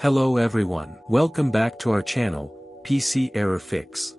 Hello everyone. Welcome back to our channel, PC Error Fix.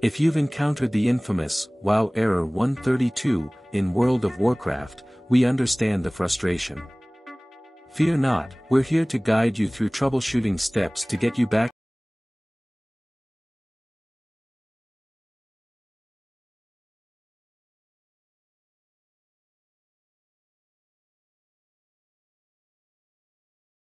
If you've encountered the infamous WoW Error 132 in World of Warcraft, we understand the frustration. Fear not, we're here to guide you through troubleshooting steps to get you back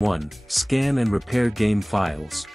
One, Scan and repair game files.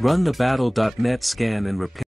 Run the battle.net scan and repair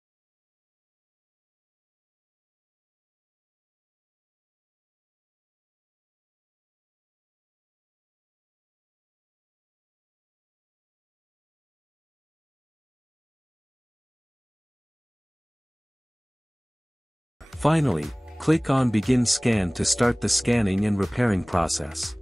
Finally, click on Begin Scan to start the scanning and repairing process.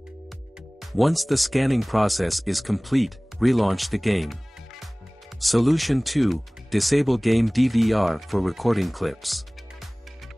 Once the scanning process is complete, relaunch the game. Solution 2, Disable Game DVR for recording clips.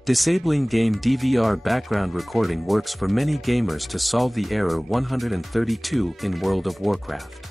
Disabling game DVR background recording works for many gamers to solve the error 132 in World of Warcraft.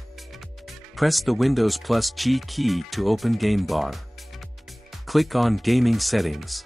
Press the Windows plus G key to open game bar. Click on Gaming Settings.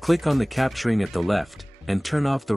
Click on the capturing at the left, and turn off the